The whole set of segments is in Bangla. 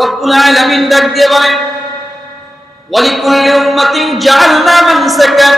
রব্বুল আলামিন ডাক দিয়ে বলেন উম্মাতিন জাআলনা মানসাকা।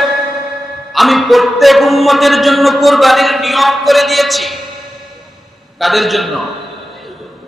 আমি প্রত্যেক উম্মতের জন্য কুরবানির নিয়ম করে দিয়েছি। কাদের জন্য?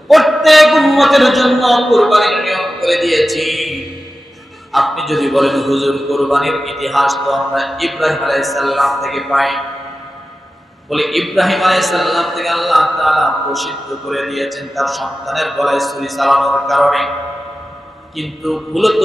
প্রত্যেক উম্মতের জন্য কুরবানির নিয়ম করে দিয়েছি। আপনি যদি বলেন, হুজুর, কুরবানির ইতিহাস তো আমরা ইব্রাহিম আলাইহিস সালাম থেকে পাই। বলে ইব্রাহিম আলাইহিস সালাম থেকে আল্লাহ তাআলা প্রসিদ্ধ করে দিয়েছেন তার সন্তানের গলায় ছুরি চালানোর কারণে কিন্তু মূলত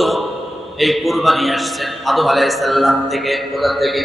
এই কুরবানি আসছে আদম আলাইহিস সালাম থেকে কোথা থেকে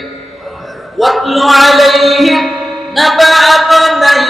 ওয়াতলু আলাইহিম নাবা বানাই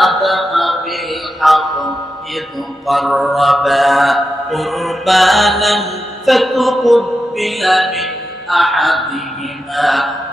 আদম বিল হক إذ قربا قربانا فتقبل من أحدهما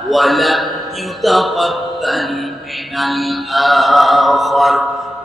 ولم يتقبل من الآخر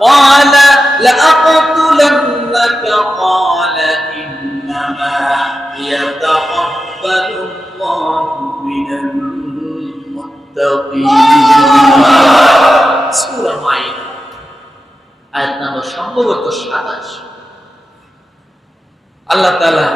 قال لأقتلنك قال إنما يتقبل الله من المتقين سورة মাইদা আয়াত নাম্বার সম্ভবত সাতাশ আল্লাহ তাআলা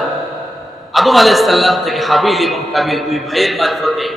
আদম আলাইহিস সালাম থেকে হাবিল এবং কাবিল দুই ভাইয়ের মারফতে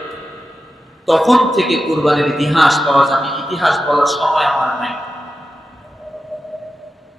তখন থেকে কুরবানির ইতিহাস পাওয়া যাবে। ইতিহাস বলার সময় আমার নাই।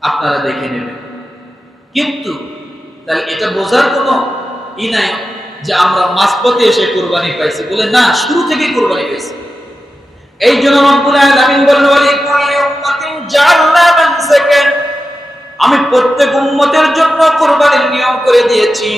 আপনারা দেখে নেবেন। কিন্তু তাহলে এটা বোঝার কোনো ই নাই যে আমরা মাঝপথে এসে কোরবানি পাইছি বলে না, শুরু থেকে কোরবানি পাইছি এই জন্য আমি প্রত্যেক উম্মতের জন্য কোরবানির নিয়ম করে দিয়েছি।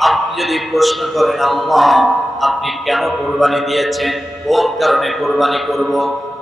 আপনি যদি প্রশ্ন করেন, আল্লাহ, আপনি কেন কুরবানি দিয়েছেন? কোন কারণে কুরবানি করব?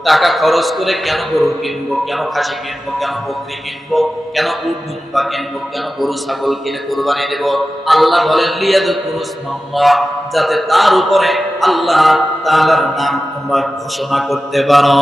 টাকা খরচ করে কেন গরু কিনবো? কেন খাসি কিনবো? কেন বকরি কিনবো? কেন উট, দুম্বা কিনবো? কেন গরু, ছাগল কিনে কুরবানি দেব? আল্লাহ বলেন লিয়াযকুরুসমাল্লাহ যাতে তার উপরে আল্লাহ তাআলার নাম তোমরা ঘোষণা করতে পারো।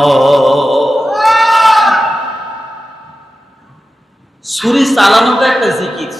ছুরি চালানোটা একটা জিকির।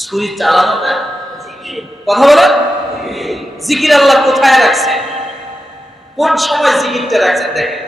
ছুরি চালানোটা কথা বলেন জিকির আল্লাহ কোথায় রাখছেন কোন সময় জিকিরটা রাখছেন দেখেন?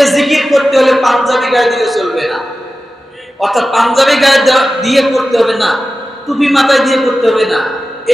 এ জিকির করতে হলে পাঞ্জাবি গায়ে দিয়ে চলবে না। অর্থাৎ পাঞ্জাবি গায়ে দিয়ে করতে হবে না। টুপি মাথায় দিয়ে করতে হবে না।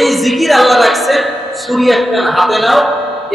এই জিকির আল্লাহ রাখছেন ছুরি একটা হাতে নাও,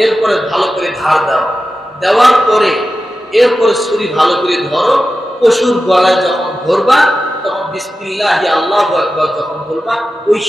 এরপরে ভালো করে ধার দাও। দেওয়ার পরে, এরপরে ছুরি ভালো করে ধরো, পশুর গলায় যখন ধরবা তখন যখন বলবা, ওই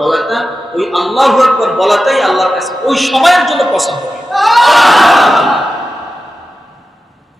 বলাটা, ওই বলাটাই আল্লাহর কাছে ওই সময়ের জন্য পছন্দ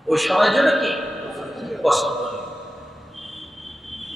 ওই সময়ের জন্য কি? পছন্দ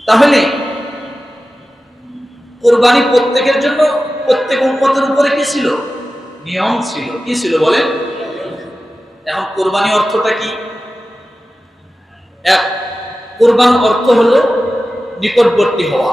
তাহলে কোরবানি প্রত্যেকের জন্য, প্রত্যেক উন্মতের উপরে কি ছিল? নিয়ম ছিল। কি ছিল বলেন? এখন কোরবানি অর্থটা কি? এক কোরবান অর্থ হলো নিকটবর্তী হওয়া।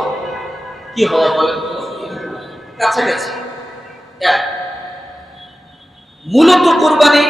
কি হওয়া বলেন? কাছাকাছি। মূলত কোরবানি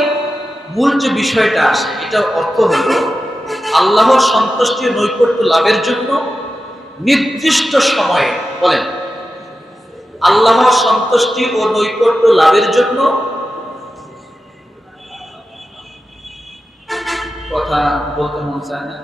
মূল যে বিষয়টা আসে এটার অর্থ হলো আল্লাহর সন্তুষ্টি নৈকট্য লাভের জন্য নির্দিষ্ট সময়ে বলেন, আল্লাহর সন্তুষ্টি ও নৈকট্য লাভের জন্য কথা বলতে মন চায় না?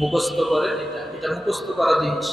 মুখস্থ করেন এটা এটা মুখস্থ করা জিনিস।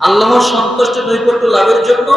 আল্লাহর সন্তুষ্ট নৈকট্য লাভের জন্য?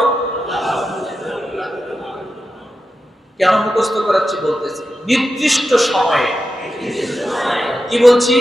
কেন মুখস্থ করাচ্ছি বলতেছি? নির্দিষ্ট সময়ে। কি বলছি?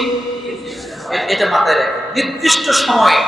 এটা মাথায় রাখেন। নির্দিষ্ট সময়ে।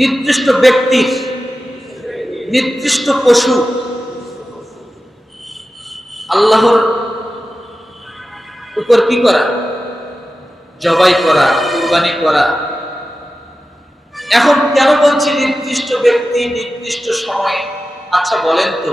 নির্দিষ্ট ব্যক্তির নির্দিষ্ট পশু। আল্লাহর উপর কি করা? জবাই করা, কুরবানি করা। এখন কেন বলছি নির্দিষ্ট ব্যক্তি, নির্দিষ্ট সময়ে? আচ্ছা বলেন তো,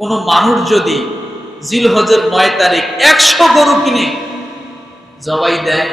কোন মানুষ যদি জিলহজের নয় তারিখ একশো গরু কিনে, জবাই দেয়,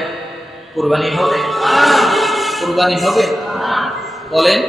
কোরবানি হবে? কোরবানি হবে? বলেন,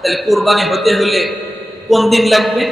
তাহলে কোরবানি হতে হলে কোন দিন লাগবে?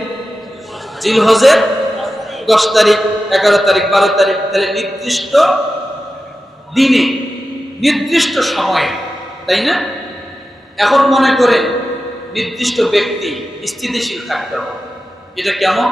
জিলহজের দশ তারিখ, এগারো তারিখ, বারো তারিখ, তাহলে নির্দিষ্ট দিনে, নির্দিষ্ট সময়ে, তাই না? এখন মনে করে নির্দিষ্ট ব্যক্তি স্থিতিশীল থাকতে হবে। এটা কেমন?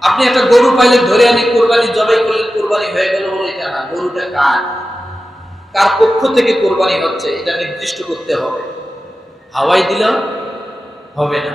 আপনি একটা গরু পাইলে ধরে আনি, কোরবানি, জবাই করলেন কোরবানি হয়ে গেল বলে এটা না। গরুটা কার? কার পক্ষ থেকে কোরবানি হচ্ছে, এটা নির্দিষ্ট করতে হবে। হাওয়াই দিলাম হবে না।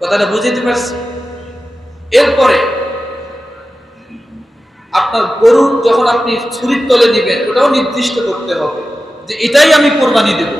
কথাটা বুঝতে পারছি? এরপরে আপনার গরু যখন আপনি ছুরির তলে দিবেন ওটাও নির্দিষ্ট করতে হবে যে এটাই আমি কোরবানি দেব।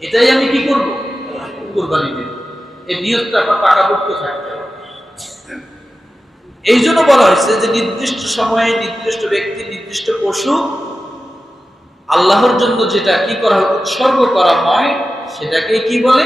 এটাই আমি কি করব? কোরবানি দেব। এই নিয়তটা আপনার পাকাপোক্ত থাকতে হবে। এই জন্য বলা হয়েছে যে নির্দিষ্ট সময়ে নির্দিষ্ট ব্যক্তি নির্দিষ্ট পশু আল্লাহর জন্য যেটা কি করা হয় উৎসর্গ করা হয় সেটাকে কি বলে?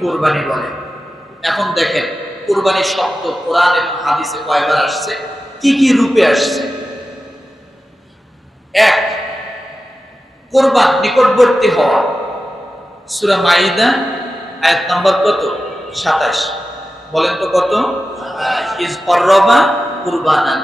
কোরবানি। বলে। এখন দেখেন কোরবানি শব্দ কোরআন এবং হাদিসে কয়বার আসছে? কি কি রূপে আসছে? এক কোরবান নিকটবর্তী হওয়া। সূরা মাইদা আয়াত নাম্বার কত? 27 বলেন তো কত? ইজ করবা কুরবানান।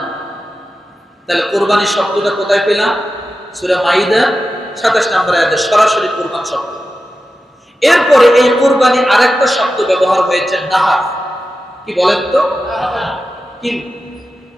তাহলে কোরবানি শব্দটা কোথায় পেলাম? সূরা মাইদা 27 নম্বর আয়াতে সরাসরি কোরবান শব্দ। এরপরে এই কোরবানি আরেকটা শব্দ ব্যবহার হয়েছে নাহার। কি বলেন তো? কি?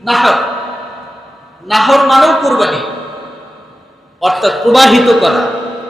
নাহার। নাহর মানেও কোরবানি। অর্থাৎ প্রবাহিত করা,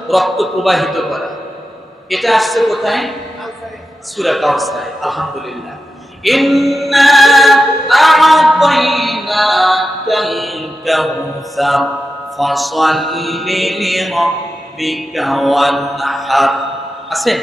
রক্ত প্রবাহিত করা। এটা আসছে কোথায়? সূরা কাউসার আলহামদুলিল্লাহ। ইন্না আ'তাইনাকাল কাউসার ফাসাল্লি লিরাব্বিকা ওয়ানহার আছে?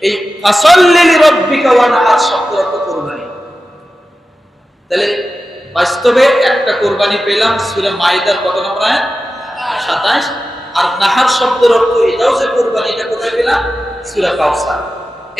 এই ফাসাল্লি লিরাব্বিকা ওয়ানহার শব্দ অর্থ কোরবানি। তাহলে বাস্তবে একটা কোরবানি পেলাম, সূরা মাইদার কত নম্বর আয়াত? 27 আর নাহার শব্দের অর্থ এটাও যে কোরবানি, এটা কোথায় পেলাম? সূরা কাউসার।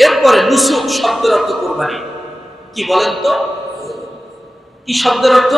এরপরে নুসুক শব্দের অর্থ কোরবানি। কি বলেন তো? কি শব্দের অর্থ?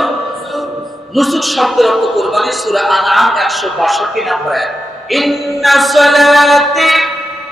নুসুক শব্দের অর্থ কোরবানি, সূরা আনআম 162 নম্বর আয়াত। ইন্না সালাতি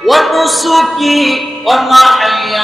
ওয়া নুসুকি ওয়া মামাতি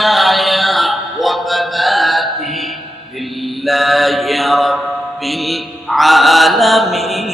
লিল্লাহি রাব্বিল আলামিন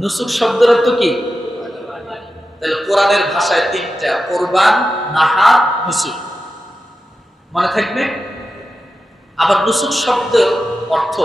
নুসুক শব্দের অর্থ কি? তাহলে কোরআনের ভাষায় তিনটা, কোরবান, নাহা, নুসুক। মনে থাকবে? আবার নুসুক শব্দের অর্থ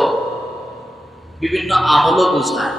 বিভিন্ন আমলও বোঝায়।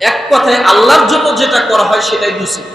এক কথায় আল্লাহর জন্য যেটা করা হয় সেটাই নুসুক।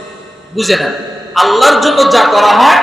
বুঝে নেন? আল্লাহর জন্য যা করা হয়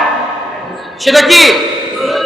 সেটা কি?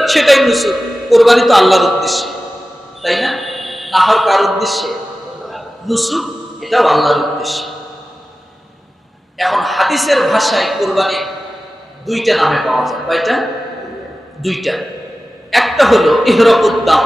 সেটাই নুসুক। কোরবানি তো আল্লাহর উদ্দেশ্যে, তাই না? নাহর কার উদ্দেশ্যে? নুসুক, এটাও আল্লাহর উদ্দেশ্যে। এখন হাদিসের ভাষায় কোরবানি দুইটা নামে পাওয়া যায়। কয়টা? দুইটা। একটা হলো ইহরকুদ দাম।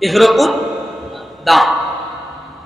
ইহরকুদ দাম।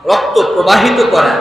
রক্ত প্রবাহিত করা।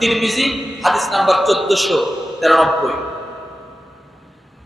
তিরমিজি, হাদিস নাম্বার চোদ্দশো তেরানব্বই।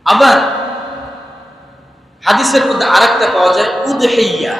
আবার হাদিসের মধ্যে আরেকটা পাওয়া যায় উদ হেইয়া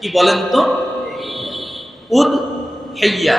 কি বলেন তো? উদ হেইয়া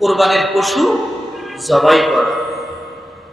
কোরবানির পশু জবাই করা।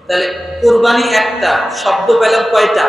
তাহলে কোরবানি একটা, শব্দ পেলাম কয়টা?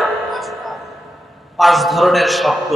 পাঁচ ধরনের শব্দ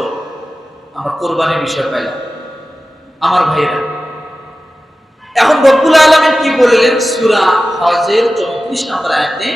আমরা কোরবানির বিষয় পেলাম। আমার ভাইরা এখন রব্বুল আলমের কি বললেন? সুরা হজের চৌত্রিশ নম্বর আয়াতে,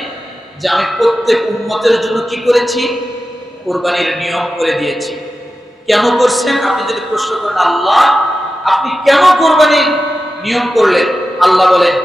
যে আমি প্রত্যেক উন্মতের জন্য কি করেছি? কোরবানির নিয়ম করে দিয়েছি। কেন করছেন? আপনি যদি প্রশ্ন করেন, আল্লাহ, আপনি কেন কোরবানির নিয়ম করলেন? আল্লাহ বলেন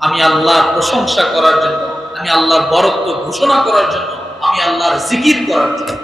আমি আল্লাহর প্রশংসা করার জন্য, আমি আল্লাহর বরত্ব ঘোষণা করার জন্য, আমি আল্লাহর জিকির করার জন্য।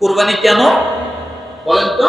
কোরবানি কেন? বলেন তো,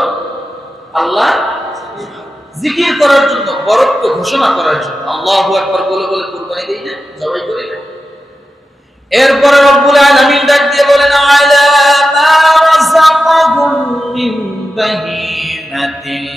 আল্লাহ জিকির করার জন্য, বরত্ব ঘোষণা করার জন্য। আল্লাহ একবার বলে বলে কোরবানি দেই না জবাই করি না এরপরে রব্বুল আলামিন ডাক দিয়ে বলেন, আলা মা রাযাকাহুম মিন বাহিমাতিল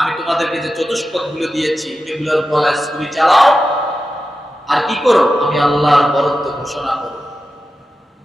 আমি তোমাদেরকে যে চতুষ্পদগুলো দিয়েছি, এগুলোর গলায় ছুরি চালাও। আর কি করো? আমি আল্লাহর বরত্ব ঘোষণা করো,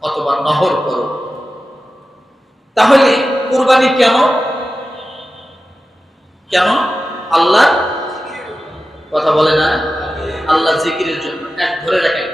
অথবা নহর করো। তাহলে কোরবানি কেন? কেন? আল্লাহ কথা বলে না। আল্লাহ জিকিরের জন্য। এক ধরে রাখেন।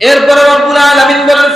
এরপরে রব্বুল আলামিন বলেন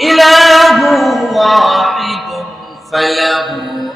ইলাহু ফালাহু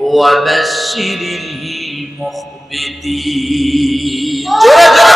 ওয়া বাশশিরিল মুখবিতিন। জোরে জোরে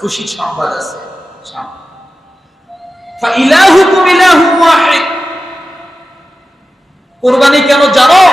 খুশি সংবাদ আছে। فإلهكم إله واحد কোরবানি কেন জানো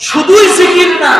শুধুই জিকির না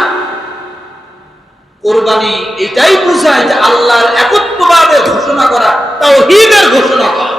কোরবানি এটাই বোঝায় যে আল্লাহর একত্ববাদের ঘোষণা করা তাওহীদের ঘোষণা করা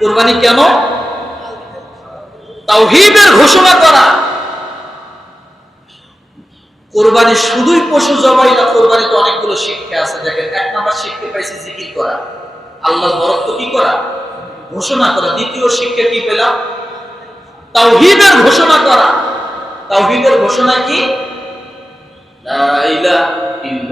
কোরবানি কেন তাওহীদের ঘোষণা করা কোরবানি শুধুই পশু জবাই না, কোরবানিতে অনেকগুলো শিক্ষা আছে। দেখেন, এক নাম্বার শিক্ষা পাইছি জিকির করা। আল্লাহ বরত্ব কি করা? ঘোষণা করা। দ্বিতীয় শিক্ষা কি পেলাম? তাওহীদের ঘোষণা করা। তাওহীদের ঘোষণা কি?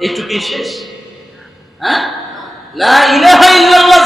এইটুকুই শেষ? হ্যাঁ?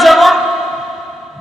যেমন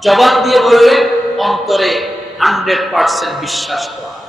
জবান দিয়ে বললে অন্তরে হান্ড্রেড পার্সেন্ট বিশ্বাস করা।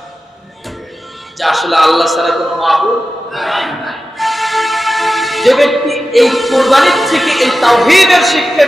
যে আসলে আল্লাহ ছাড়া কোনো মাহবুব যে ব্যক্তি এই কোরবানির থেকে এই শিক্ষা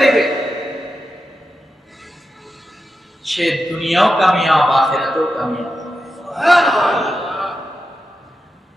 সে দুনিয়াও কামিয়াব, আখেরাতেও কামিয়াব।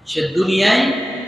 সে দুনিয়ায়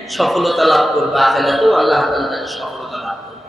সফলতা লাভ করবে, আখেরাতেও আল্লাহ তাআলা তাকে সফলতা লাভ করবে।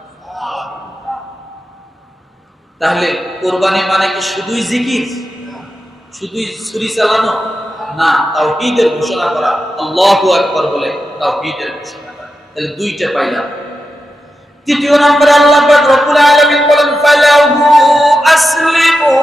তাহলে কোরবানি মানে কি শুধুই জিকির? শুধুই ছুরি চালানো? না, তাওহীদের ঘোষণা করা, আল্লাহু আকবার বলে তাওহীদের ঘোষণা করা। তাহলে দুইটা পাইলাম। তৃতীয় নম্বরে আল্লাহ পাক রব্বুল আলামিন বলেন, ফালাহু আসলিমু।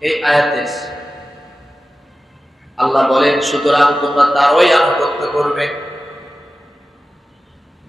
এই আয়াতে আল্লাহ বলেন, সুতরাং তোমরা তারই আনুগত্য করবে।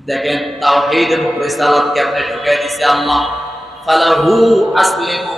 দেখেন, তাওহীদের উপরে সালাত কেমনে ঢুকাই দিছে আল্লাহ। ফালাহু আসলিমু।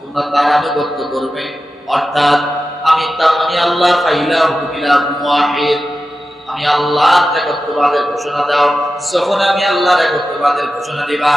তোমরা তার আনুগত্য করবে। অর্থাৎ আমি তা আমি আল্লাহ আমি আল্লাহর একত্ববাদের ঘোষণা দাও। যখন আমি আল্লাহর একত্ববাদের ঘোষণা দিবা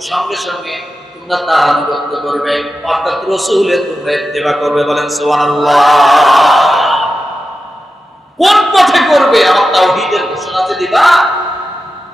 সঙ্গে সঙ্গে তোমরা আনুগত্য করবে। অর্থাৎ রসুলের তোমরা করবে, বলেন সুবহানাল্লাহ। কোন পথে করবে? আমার তাওহীদের ঘোষণা দিবা?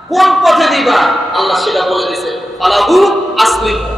কোন পথে দিবা? আল্লাহ সেটা বলে দিয়েছে ফালাহু আসলিমু।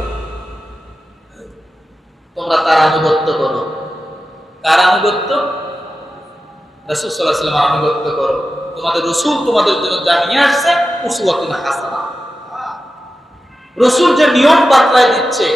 তোমরা তার আনুগত্য করো। কার আনুগত্য? রাসূল সাল্লাল্লাহু আলাইহি ওয়াসাল্লাম আনুগত্য করো। তোমাদের রাসূল তোমাদের জন্য যা নিয়ে আসছে, উসওয়াতুন হাসানা। রাসূল যে নিয়ম বাতলায় দিচ্ছে,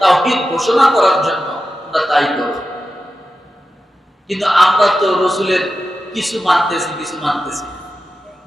তাওহীদ ঘোষণা করার জন্য তোমরা তাই করো। কিন্তু আমরা তো রসুলের কিছু মানতেছি কিছু মানতেছি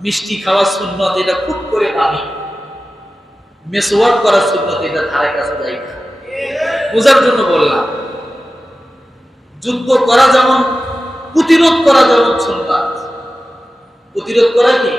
মিষ্টি খাওয়া সুন্নত এটা খুব করে মানি। মেসওয়াক করার সুন্নত এটা ধারে কাছে যাই না। বোঝার জন্য বললাম। যুদ্ধ করা যেমন, প্রতিরোধ করা যেমন সুন্নাত প্রতিরোধ করা কি?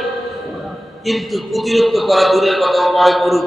কিন্তু প্রতিরোধ করা দূরের কথা মরে মরুক।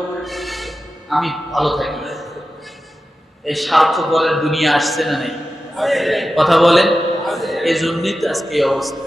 আমি ভালো থাকি। এই স্বার্থপরের দুনিয়া আসছে না নেই। কথা বলেন। এই জন্যই তো আজকে এই অবস্থা।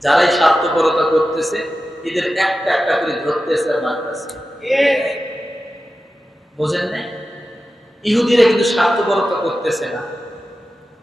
যারাই স্বার্থপরতা করতেছে, এদের একটা একটা করে ধরতেছে আর মারতেছে। বোঝেন নাই? ইহুদিরা কিন্তু স্বার্থপরতা করতেছে না।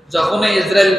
যখন ইসরায়েল,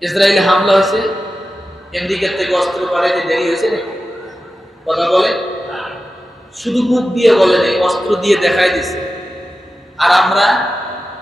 ইসরায়েলে হামলা হয়েছে, আমেরিকার থেকে অস্ত্র পাঠাইতে দেরি হয়েছে কথা বলে? শুধু মুখ দিয়ে বলে নেই, অস্ত্র দিয়ে দেখাই দিছে। আর আমরা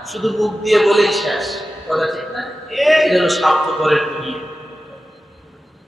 শুধু মুখ দিয়ে বলেই শেষ। কথা ঠিক না? এটা হলো স্বার্থপরের দুনিয়া।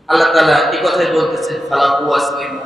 আল্লাহ তালা এই কথাই বলতেছেন ফালাকু আসলিমু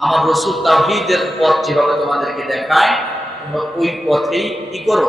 আমার রসুল তাওহীদের পথ যেভাবে তোমাদেরকে দেখায় তোমরা ওই পথেই কি করো?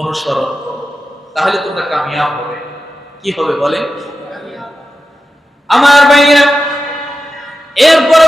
অনুসরণ করো। তাহলে তোমরা কামিয়াব হবে। কি হবে বলেন আমার ভাইয়েরা, এরপর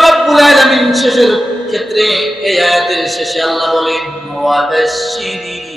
শেষের ক্ষেত্রে এই আয়াতের শেষে আল্লাহ বলেন ওয়াবাশশিরিল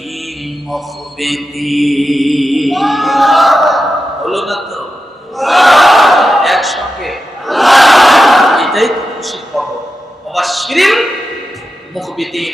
হলো না তো? একসঙ্গে? এটাই তো খুশির খবর।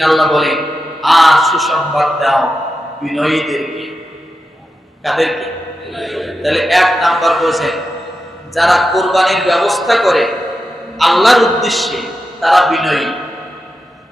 আল্লাহ বলেন। আর সুসংবাদ দাও বিনয়ীদেরকে। কাদেরকে? তাহলে এক নাম্বার বোঝেন যারা কোরবানির ব্যবস্থা করে, আল্লাহর উদ্দেশ্যে তারা বিনয়ী।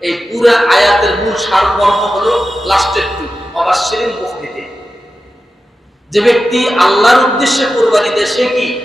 এই পুরা আয়াতের মূল সারমর্ম হলো লাস্টের টু অবাশ্যের মুক্তিতে যে ব্যক্তি আল্লাহর উদ্দেশ্যে কোরবানি দেয়, সে কি?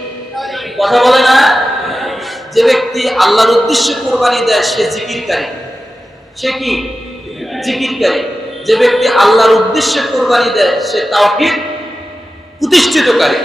কথা বলে না? যে ব্যক্তি আল্লাহর উদ্দেশ্যে কোরবানি দেয়, সে জিকিরকারী। সে কি? জিকিরকারী যে ব্যক্তি আল্লাহর উদ্দেশ্যে কোরবানি দেয়, সে তাওহীদ প্রতিষ্ঠিতকারী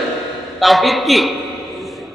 তাওহীদ কি?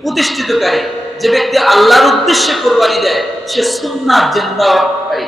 প্রতিষ্ঠিতকারী যে ব্যক্তি আল্লাহর উদ্দেশ্যে কোরবানি দেয়, সে সুন্নাত জিন্দাকারী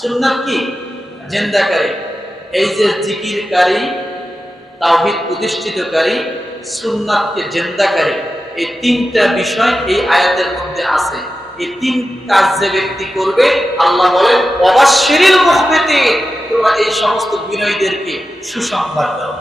সুন্নাত কি? জিন্দাকারী এই যে জিকিরকারী, তাওহীদ প্রতিষ্ঠিতকারী সুন্নাতকে জিন্দাকারী এই তিনটা বিষয় এই আয়াতের মধ্যে আছে। এই তিন কাজ যে ব্যক্তি করবে, আল্লাহ বলেন তোমরা এই সমস্ত বিনয়ীদেরকে সুসংবাদ দাও।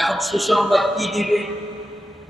এখন সুসংবাদ কি দিবে?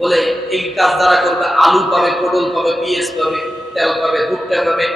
বলে, এই কাজ দ্বারা করবে, আলু পাবে, পটল পাবে পিএস পাবে, তেল পাবে, ভুট্টা পাবে,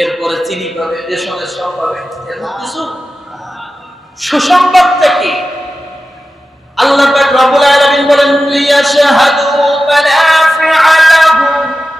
এরপরে চিনি পাবে, রেশনের সব পাবে। কিছু? আল্লাহ বলেন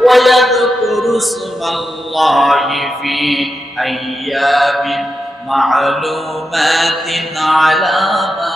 ওয়া ইয়াযকুরু ইসমাল্লাহি ফি আইয়ামিন মা'লুমাতিন আলা মা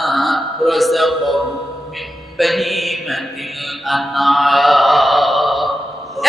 রাযাকাহুম মিন বাহিমাতিল আন'আম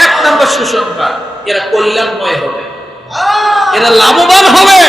এক নম্বর সুসংবাদ, এরা কল্যাণময় হবে। এরা লাভবান হবে।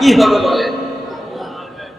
কি হবে বলে?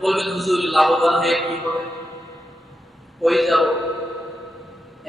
বলবেন, হুজুর, লাভবান হয়ে কি হবে? কই যাব?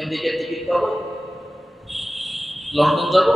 আমেরিকার টিকিট পাবো? লন্ডন যাব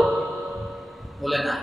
বলে না।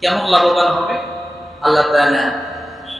কেমন লাভবান হবে? আল্লাহ তাআলা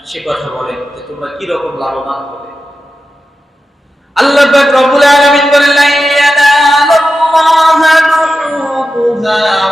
সে কথা বলেন যে তোমরা কি লাভবান হবে। আল্লাহ রব্বুল আলামিন বলেন, লা ইয়ানালুল্লাহা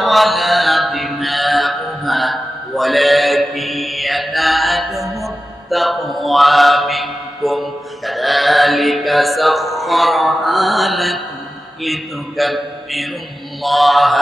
ওয়ালা الله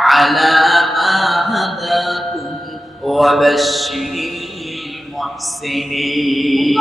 على ما هداكم وبشر المحسنين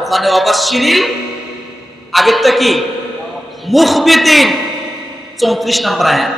ওখানে অবাশিরি আগেরটা কি মুখবিতিন চৌত্রিশ নম্বর আয়াত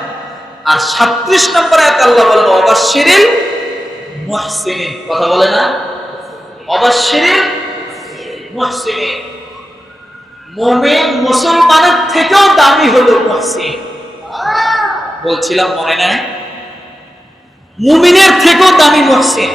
আর সাত্রিশ নম্বর আয়াত আল্লাহ বলেন অবাশিরিল মুহসিনিন কথা বলে না অবাশিরিল মুহসিনিন মুমিন মুসলমানের থেকেও দামি হলো মুহসিন বলছিলাম মনে নাই? মুমিনের থেকেও দামি মুহসিন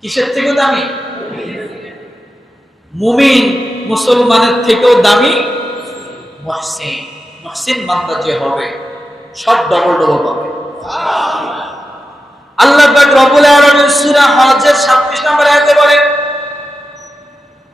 কিসের থেকেও দামি? মুমিন মুসলমানের থেকেও দামি মুহসিন মুহসিন বান্দা যে হবে, সব ডবল ডবল পাবে। আল্লাহ পাক রব্বুল আলামিন সূরা হজের 36 নম্বর আয়াতে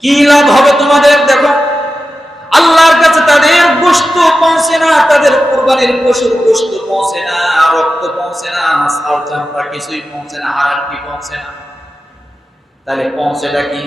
কি লাভ হবে তোমাদের? দেখো, আল্লাহর কাছে তাদের গোশত পৌঁছে না, তাদের কুরবানির পশুর গোশত পৌঁছে না, রক্ত পৌঁছে না সাল চামড়া কিছুই পৌঁছে না হাড়াটি পৌঁছে না। তাহলে পৌঁছেটা কি?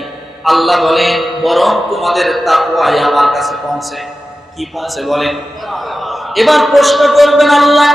আল্লাহ বলেন, বরং তোমাদের তাকওয়াই আমার কাছে পৌঁছে। কি পৌঁছে বলেন? এবার প্রশ্ন করবেন আল্লাহ,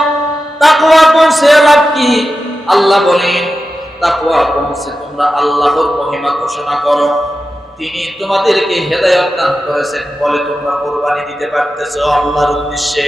তাকওয়া পৌঁছে লাভ কি? আল্লাহ বলেন, তাকওয়া পৌঁছে তোমরা আল্লাহর মহিমা ঘোষণা করো। তিনি তোমাদেরকে হেদায়ত দান করেছেন বলে তোমরা কোরবানি দিতে পারতেছো আল্লাহর উদ্দেশ্যে।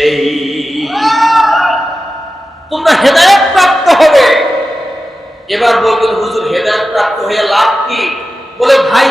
তোমরা হেদায়ত প্রাপ্ত হবে। এবার বলবেন, হুজুর, হেদায়ত প্রাপ্ত হয়ে লাভ কি? বলে, ভাই,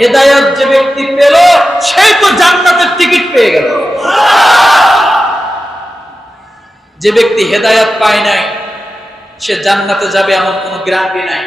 হেদায়ত যে ব্যক্তি পেল সেই তো জান্নাতের টিকিট পেয়ে গেল। যে ব্যক্তি হেদায়ত পায় নাই, সে জান্নাতে যাবে এমন কোনো গ্যারান্টি নাই।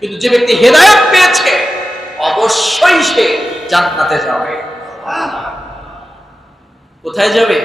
কিন্তু যে ব্যক্তি হেদায়ত পেয়েছে অবশ্যই সে জান্নাতে যাবে। কোথায় যাবে?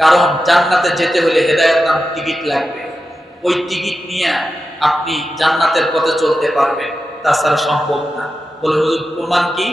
কারণ জান্নাতে যেতে হলে হেদায়ত নাম টিকিট লাগবে। ওই টিকিট নিয়ে আপনি জান্নাতের পথে চলতে পারবেন, তাছাড়া সম্ভব না। বলে হুজুর, প্রমাণ কি?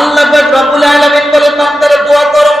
আল্লাহ রব্বুল আলামিন বলেন, বান্দারা দোয়া করো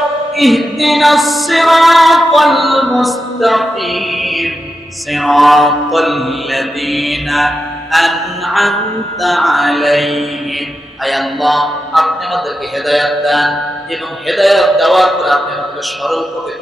ইহদিনাস সিরাতাল মুস্তাকিম সিরাতাল লাযিনা আমাদেরকে এবং দেওয়ার পর আপনি আমাদেরকে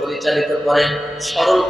পরিচালিত করেন। সরল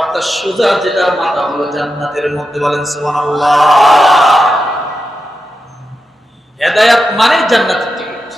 অর্থাৎ সোজা যেটার মাথা হলো জান্নাতের মধ্যে বলেন হেদায়াত মানে জান্নাতের টিকিট।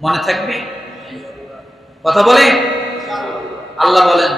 মনে থাকবে? কথা বলে আল্লাহ বলেন,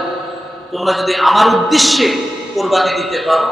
তোমরা যদি আমার উদ্দেশ্যে কোরবানি দিতে পারো,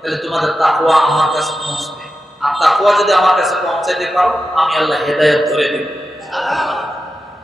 তাহলে তোমাদের তাকওয়া আমার কাছে পৌঁছবে। আর তাকওয়া যদি আমার কাছে পৌঁছাইতে পারো, আমি আল্লাহ হেদায়েত ধরে দেব।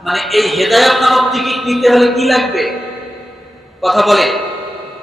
মানে এই হেদায়ত নামক টিকিট নিতে হলে কি লাগবে? কথা বলে,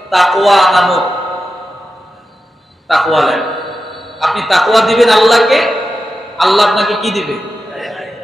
তাকওয়া নামক তাকুয়া লাগবে। আপনি তাকওয়া দিবেন আল্লাহকে, আল্লাহ আপনাকে কি দিবে?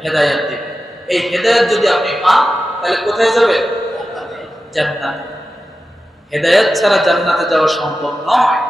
হেদায়ত দিবে। এই হেদায়ত যদি আপনি পান, তাহলে কোথায় যাবেন? জান্নাত। হেদায়ত ছাড়া জান্নাতে যাওয়া সম্ভব নয়।